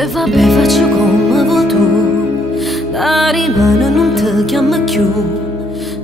E vabbè faccio come vuoi tu. Da rimane non ti chiamo più.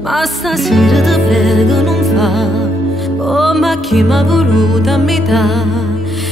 Ma stasera ti prego non fa. Oh ma chi mi ha voluto a metà?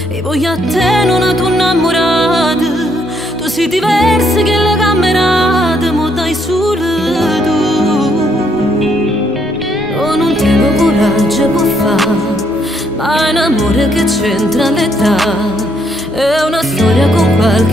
E voglio a te non a tu innamorata Tu sei diversa che la camerata Mo dai solo tu. Oh non tengo coraggio può fare Ma un amore che c'entra l'età. È una storia con qualche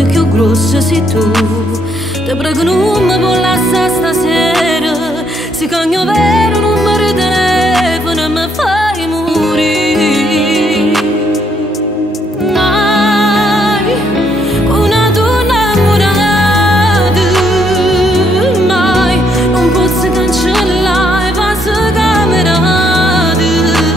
che fai se più grossa sei tu. Ti prego non mi bollassa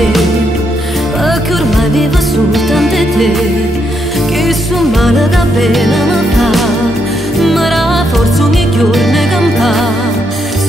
me perché ormai vivo soltanto te. Che su male che bene mi fa ma la forza ogni giorno campa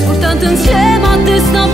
soltanto insieme a te sta